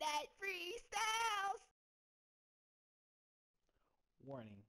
Night Freestyles! Warning.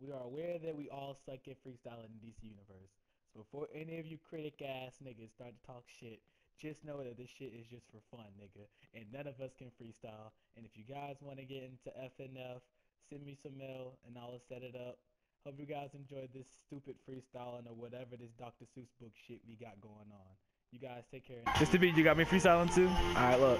We are aware that we all suck at freestyling in DC Universe. So before any of you critic ass niggas start to talk shit, just know that this shit is just for fun, nigga. And none of us can freestyle. And if you guys want to get into FNF, send me some mail and I'll set it up. Hope you guys enjoyed this stupid freestyling or whatever this Dr. Seuss book shit we got going on. You guys take care. Mr. B, you got me freestyling too? Alright, look.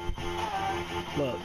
Look.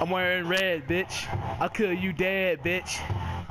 I'm wearing red, bitch. I'll kill you dead, bitch.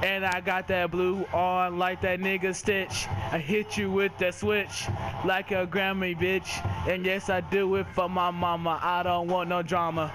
And I got that blue on like that nigga Stitch. I hit you with that switch like a Grammy, bitch. And yes, I do it for my mama. I don't want no drama.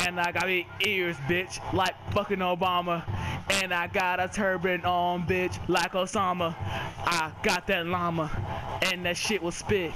And I got big ears, bitch, like fucking Obama. And I got a turban on, bitch, like Osama. I got that llama, and that shit will spit.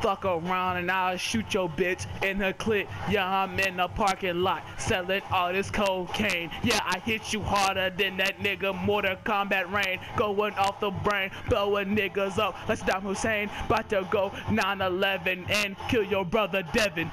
Fuck around and I'll shoot your bitch in her clit. Yeah, I'm in the parking lot selling all this cocaine. Yeah, I hit you harder than that nigga Mortal Kombat Rain. Going off the brain, blowing niggas up. Let's Saddam Hussein. About to go 9-11 and kill your brother Devin.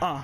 Uh.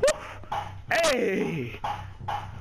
Woo. Hey!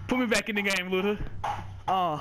Put me back in the game, Luda. Uh.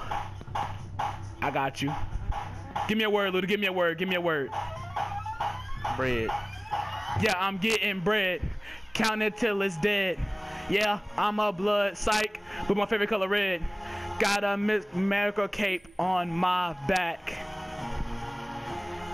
I got you. Give me a word, Luda. Give me a word. Give me a word. Bread. Yeah, I'm getting bread. Count it till it's dead. Yeah, I'm a blood psych, but my favorite color red. Got a America cape on my back.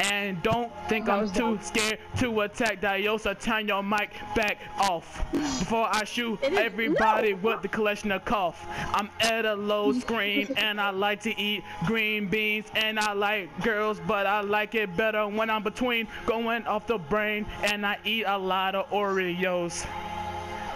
And don't think I'm too scared to attack Diosa. Turn your mic back off before I shoot everybody with the collection of cough. I'm at a low screen and I like to eat green beans and I like girls, but I like it better when I'm between going off the brain and I eat a lot of Oreos.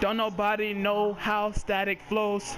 Don't nobody know how static flows.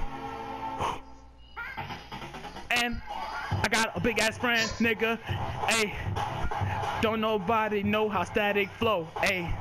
And I got a big ass friend, nigga. Hey, don't nobody know how static flow. Hey,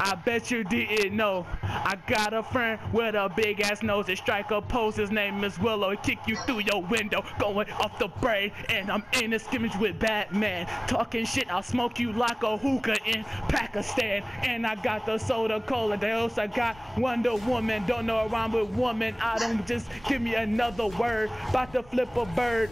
I bet you didn't know. I got a friend with a big ass nose and strike a pose. His name is Willow. He kick you through your window, going off the brain. And I'm in a scrimmage with Batman. Talking shit, I'll smoke you like a hookah in Pakistan. And I got the soda cola. They also got Wonder Woman. Don't know around with woman. I don't just give me another word. About to flip a bird.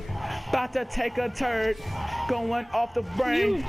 About to take a turd. Going off the brain.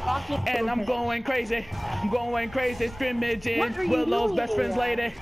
And I'm going crazy. I'm going crazy. Scrimmaging. Willow's best friend's lady.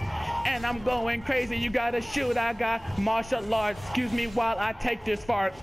And I'm going crazy. You gotta shoot. I got martial arts. Excuse me while I take this fart.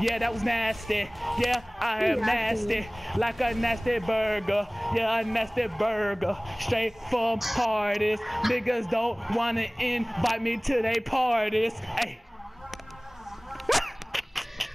Yeah, that was nasty. Yeah, I am nasty. Like a nasty burger. Yeah, a nasty burger. Straight from parties. Niggas don't wanna invite me to their parties. Hey.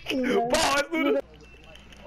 Pause, Luda.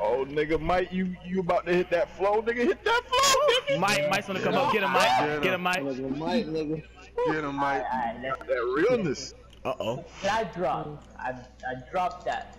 Oh, nigga, Mike, you you about to hit that flow, nigga? Hit that flow, nigga. Mike, Mike's gonna come up. Get him, Mike. Get him, Mike. Nigga, Mike, nigga. Get him, Mike. That realness. Uh oh. I dropped. I I dropped that.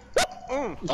Mm.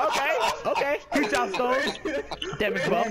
Okay, okay. okay, Good job, Stones. Damn it, bro.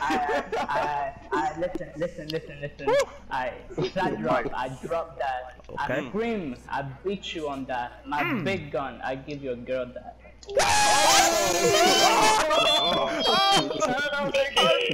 I I I listen listen listen listen. I flat drop. I dropped that. I Okay. scream. I beat you on that. My big gun. I give your girl that. I'm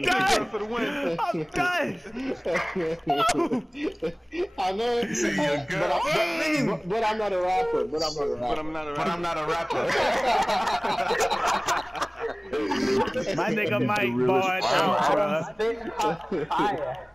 done. For the win. I'm done. I know it, see your but, girl. I, but, but I'm not a rapper. But I'm not a rapper. But I'm not a rapper. But I'm not a rapper. My nigga Mike realest barred out, I bruh. don't spit hot fire.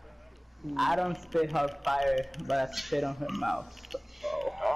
I don't spit hot fire, but I spit on her mouth.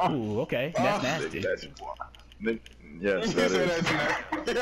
Ooh, okay. That's ah, nasty. That's Nick- Yes, that is.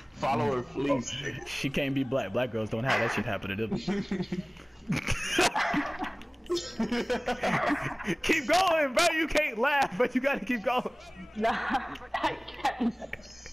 Follow her, please. She can't be black. Black girls don't have that shit happen to them. keep going, bro. You can't laugh, but you gotta keep going. Nah, I can't.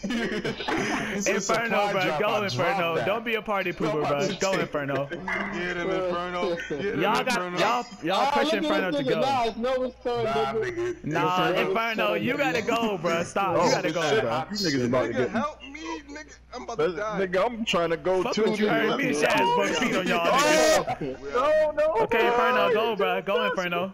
Inferno, bro. Go Inferno. Don't be a party pooper, bro. Go Inferno. Get him, Inferno. Y'all got y'all y'all Ah, push Inferno this to go. Nah, it's Nova's turn, Nah, nigga. nigga. Nah, It's Inferno, you gotta go, bro. Stop. Oh, You gotta go, bro. You niggas about to get. help me, nigga. I'm about to die. Nigga, I'm trying to go Fuck too. what you heard me Shaz both speed on y'all. No, no. Okay, Inferno, go, bro. Go, Inferno.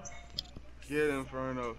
Get Inferno.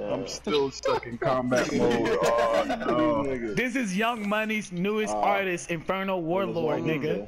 I'm still stuck in combat mode. Oh, no. This is Young Money's newest Uh, artist, Inferno Warlord, nigga.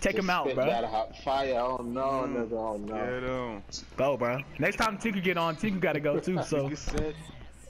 Take him out, Spit bro. that hot fire. Oh no, Mm. nigga. Oh no. Get him. Go, bro. Next time Tinker get on, Tinker gotta go too. So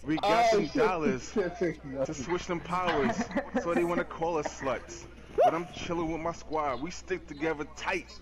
we got Oh, some dollars to switch them powers, so they wanna call us sluts. But I'm chilling with my squad. We stick together tight,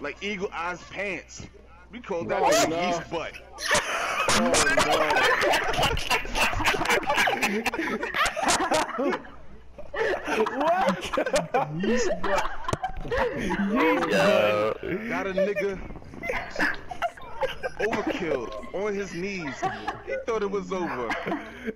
like eagle eyes pants. We call that Oh, nigga no. yeast butt. What? Yeast butt. Got a nigga overkill on his knees. He thought it was over.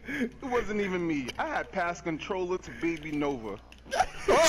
It wasn't even me. I had pass controller to baby Nova. Oh,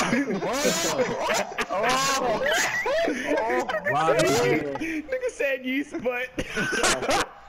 Nigga said yeast butt.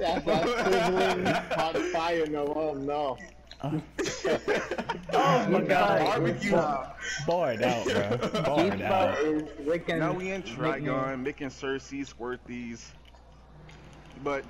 That's hot fire. No, oh no. Oh my god. Barbecue. Barred out, bro. Barred out. Wiccan. Now we in. Trigon making Circe squirt these. But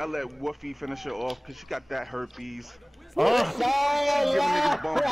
I let Woofy finish it off because she got that herpes. Oh, niggas bump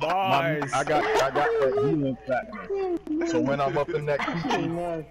bump. I got I got that healing factor. So when I'm up in that kitchen,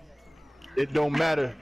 it don't matter.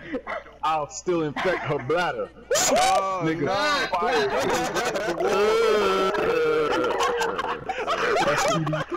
I'll still infect her bladder. Oh, Nigga. no.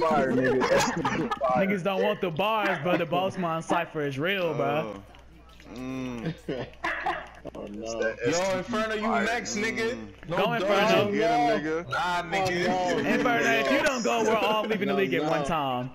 Fire, nigga. Fire. Niggas don't want the bars, but the Bossmon cipher is real, bro. Oh. Mm. oh no. Yo, Inferno, you next, nigga. No Go Inferno. Get him, nigga. Nah, nigga. Oh, no. Inferno, if you don't go, we're all leaving the No, league at one time.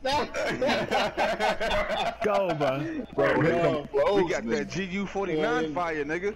Go, bro. Bro, here come No. flows, We got that. GU49 Yeah. fire, nigga.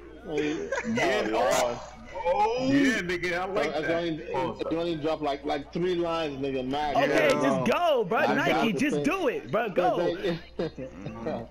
Yeah, Lord. Oh, yeah, oh. nigga, I I like can that. only, I only drop like like three lines, nigga. Max. Okay, Yeah. just go, bro. I Nike, just thing. do it, bro. Go.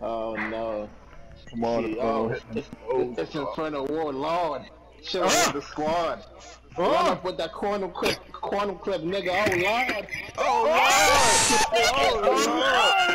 oh no. Come on, See, Inferno. oh, hit them it's, flows, it's bro. Inferno War, Lord. Chill with the squad. Run up with that quantum clip, quantum clip, nigga. Oh Lord. Oh, lord.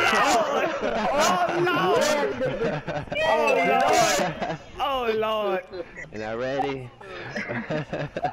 Oh, Lord. Oh, Lord. Oh lord. Oh lord. And I ready?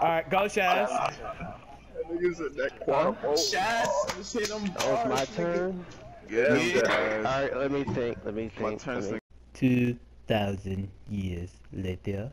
All right, go, Shaz. That nigga's at that quantum. Oh, Shots, just hit him. Oh, that was my turn. Get him, Yeah. Alright, let me think. Let me My think. turn let 2,000 years later.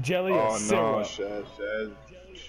Jelly or oh no, syrup? Shaz, Shaz,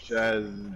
Shaz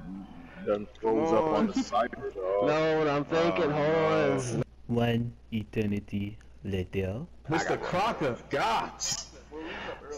done froze up on the cipher, dog. No, what I'm thinking. Oh, hold no. on. One eternity later. Mr. Crocker, God.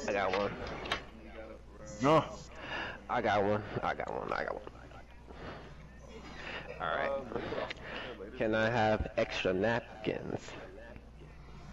I got one. No. I got one. I got one. I got one. Alright. Can I have extra napkins?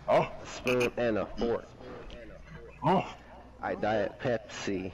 Oh, A Spoon and a fork. oh, I diet Pepsi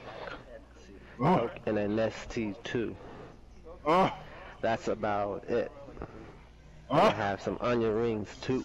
oh, and an ST too. oh, That's about it. Oh. I oh. have some onion rings too.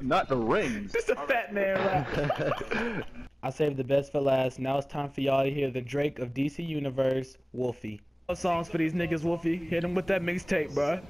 Not the rings. Just a fat man rap. I saved the best for last. Now it's time for y'all to hear the Drake of DC Universe, Wolfie. No songs for these niggas, Wolfie. Hit him with that mixtape, bro.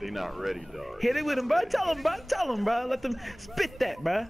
They not ready, dog. Hit it with him, bro. Tell him, bro. Tell him, bro. Let them spit that, bro.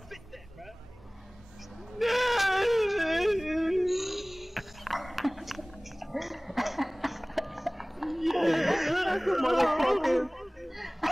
Motherfucker.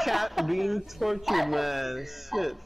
Cat being tortured, man. Shit.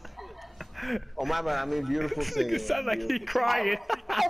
Oh my bad, I mean beautiful This singing. nigga sound like he crying. this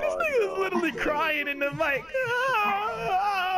nigga's oh, literally crying in the mic. Ah.